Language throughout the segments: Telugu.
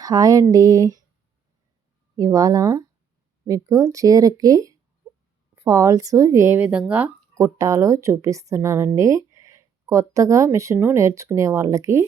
హాయ్ అండి. ఇవాళ మీకు చీరకి ఫాల్స్ ఏ విధంగా కుట్టాలో చూపిస్తున్నానండి. కొత్తగా మిషన్ నేర్చుకునే వాళ్ళకి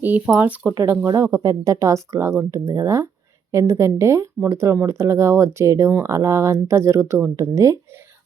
ఈ ఫాల్స్ కుట్టడం కూడా ఒక పెద్ద టాస్క్ లాగా ఉంటుంది కదా. ఎందుకంటే ముడతలు ముడతలుగా వచ్చేయడం అలాగంతా జరుగుతూ ఉంటుంది.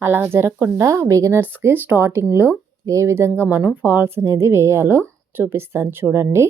అలా జరగకుండా బిగినర్స్కి స్టార్టింగ్లో ఏ విధంగా మనం ఫాల్స్ అనేది వేయాలో చూపిస్తాను చూడండి.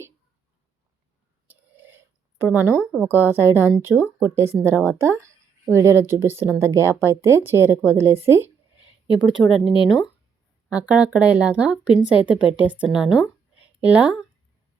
ఇప్పుడు మనం ఒక సైడ్ అంచు కుట్టేసిన తర్వాత వీడియోలో చూపిస్తున్నంత గ్యాప్ అయితే చీరకు వదిలేసి ఇప్పుడు చూడండి నేను అక్కడక్కడ ఇలాగా పిన్స్ అయితే పెట్టేస్తున్నాను. ఇలా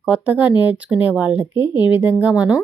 కొత్తగా నేర్చుకునే వాళ్ళకి ఈ విధంగా మనం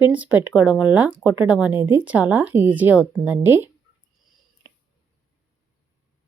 పిన్స్ పెట్టుకోవడం వల్ల కుట్టడం అనేది చాలా ఈజీ అవుతుందండి.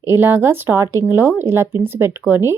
ఇలాగా స్టార్టింగ్లో ఇలా పిన్స్ పెట్టుకొని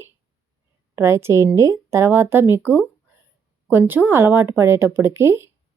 ట్రై చేయండి. తర్వాత మీకు కొంచెం అలవాటు పడేటప్పటికి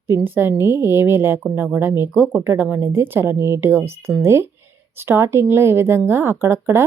పిన్స్ అన్నీ ఏమీ లేకుండా కూడా మీకు కుట్టడం అనేది చాలా నీట్గా వస్తుంది. స్టార్టింగ్లో ఈ విధంగా అక్కడక్కడ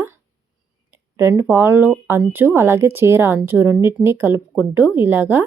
రెండు పాళ్ళు అంచు అలాగే చీర అంచు రెండింటినీ కలుపుకుంటూ ఇలాగా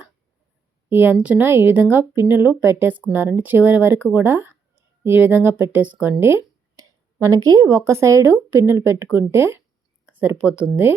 ఈ అంచున ఈ విధంగా పిన్నులు పెట్టేసుకున్నారండి. చివరి వరకు కూడా ఈ విధంగా పెట్టేసుకోండి. మనకి ఒక సైడు పిన్నులు పెట్టుకుంటే సరిపోతుంది.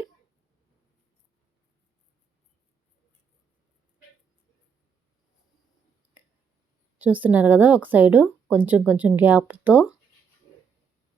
చూస్తున్నారు కదా ఒక సైడు కొంచెం కొంచెం గ్యాప్తో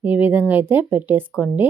ఈ విధంగా అయితే పెట్టేసుకోండి.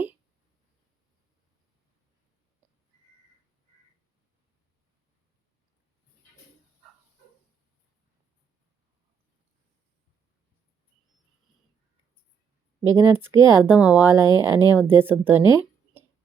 బిగినర్స్కి అర్థం అవ్వాలి అనే ఉద్దేశంతోనే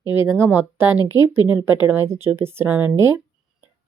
ఈ విధంగా మొత్తానికి పిన్నులు పెట్టడం అయితే చూపిస్తున్నానండి.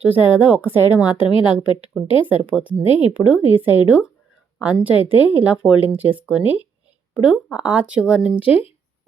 చూసారు కదా ఒక సైడ్ మాత్రమే ఇలాగ పెట్టుకుంటే సరిపోతుంది. ఇప్పుడు ఈ సైడు అంచు అయితే ఇలా ఫోల్డింగ్ చేసుకొని ఇప్పుడు ఆ చివరి నుంచి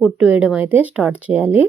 కుట్టు వేయడం అయితే స్టార్ట్ చేయాలి.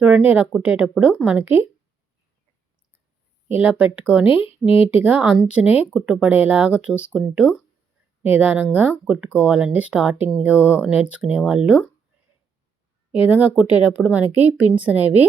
చూడండి ఇలా కుట్టేటప్పుడు మనకి ఇలా పెట్టుకొని నీట్గా అంచునే కుట్టుపడేలాగా చూసుకుంటూ నిదానంగా కుట్టుకోవాలండి స్టార్టింగ్ నేర్చుకునే వాళ్ళు. ఈ విధంగా కుట్టేటప్పుడు మనకి పిన్స్ అనేవి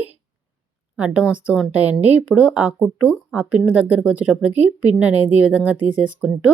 అడ్డం వస్తూ ఉంటాయండి. ఇప్పుడు ఆ కుట్టు ఆ పిన్ను దగ్గరికి వచ్చేటప్పటికి పిన్ అనేది ఈ విధంగా తీసేసుకుంటూ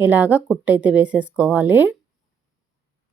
ఇలాగా కుట్టు అయితే వేసేసుకోవాలి.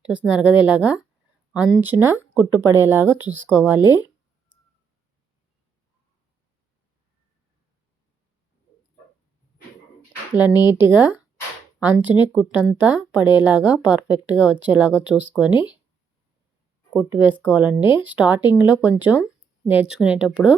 చూస్తున్నారు కదా ఇలాగా అంచున కుట్టు పడేలాగా చూసుకోవాలి. ఇలా నీట్గా అంచుని కుట్టంతా పడేలాగా పర్ఫెక్ట్గా వచ్చేలాగా చూసుకొని కుట్టు వేసుకోవాలండి. స్టార్టింగ్లో కొంచెం నేర్చుకునేటప్పుడు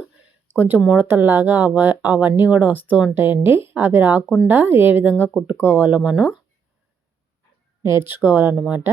కొంచెం ముడతల్లాగా అవ అవన్నీ కూడా వస్తూ ఉంటాయండి. అవి రాకుండా ఏ విధంగా కుట్టుకోవాలో మనం నేర్చుకోవాలన్నమాట.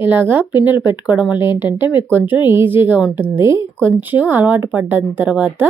ఇలాగా పిన్నులు పెట్టుకోవడం వల్ల ఏంటంటే మీకు కొంచెం ఈజీగా ఉంటుంది. కొంచెం అలవాటు పడ్డ తర్వాత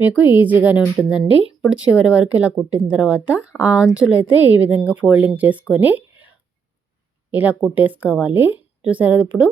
మీకు ఈజీగానే ఉంటుందండి. ఇప్పుడు చివరి వరకు ఇలా కుట్టిన తర్వాత ఆ అంచులైతే ఈ విధంగా ఫోల్డింగ్ చేసుకొని ఇలా కుట్టేసుకోవాలి. చూసారు కదా ఇప్పుడు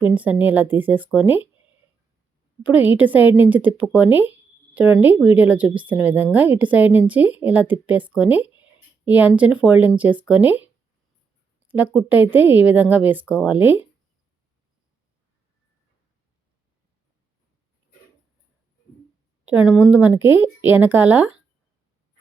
పిన్స్ అన్నీ ఇలా తీసేసుకొని ఇప్పుడు ఇటు సైడ్ నుంచి తిప్పుకొని చూడండి వీడియోలో చూపిస్తున్న విధంగా ఇటు సైడ్ నుంచి ఇలా తిప్పేసుకొని ఈ అంచుని ఫోల్డింగ్ చేసుకొని ఇలా కుట్టు అయితే ఈ విధంగా వేసుకోవాలి. చూడండి ముందు మనకి వెనకాల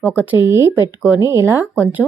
ఒక చెయ్యి పెట్టుకొని ఇలా కొంచెం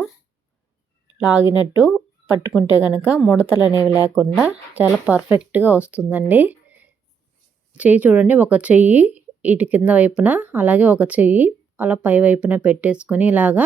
లాగినట్టు పట్టుకుంటే కనుక ముడతలు అనేవి లేకుండా చాలా పర్ఫెక్ట్గా వస్తుందండి. చెయ్యి చూడండి ఒక చెయ్యి ఇటు కింద వైపున అలాగే ఒక చెయ్యి అలా పై వైపున పెట్టేసుకొని ఇలాగా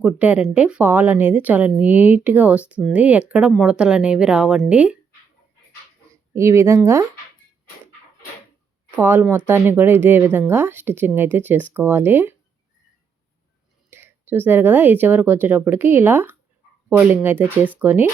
కుట్టారంటే ఫాల్ అనేది చాలా నీట్గా వస్తుంది. ఎక్కడ ముడతలు అనేవి రావండి. ఈ విధంగా ఫాల్ మొత్తాన్ని కూడా ఇదే విధంగా స్టిచ్చింగ్ అయితే చేసుకోవాలి. చూసారు కదా ఈ చివరికి వచ్చేటప్పటికి ఇలా ఫోల్డింగ్ అయితే చేసుకొని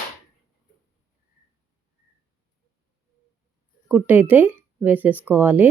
కుట్టయితే వేసేసుకోవాలి.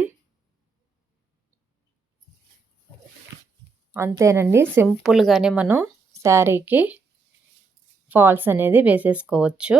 అంతేనండి. సింపుల్గానే మనం శారీకి ఫాల్స్ అనేది వేసేసుకోవచ్చు.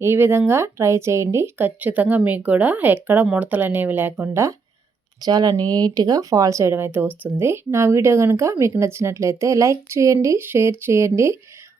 ఈ విధంగా ట్రై చేయండి. ఖచ్చితంగా మీకు కూడా ఎక్కడ ముడతలు అనేవి లేకుండా చాలా నీట్గా ఫాల్స్ చేయడం అయితే వస్తుంది. నా వీడియో కనుక మీకు నచ్చినట్లయితే లైక్ చేయండి షేర్ చేయండి.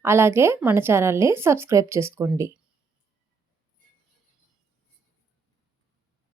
అలాగే మన ఛానల్ని సబ్స్క్రైబ్ చేసుకోండి.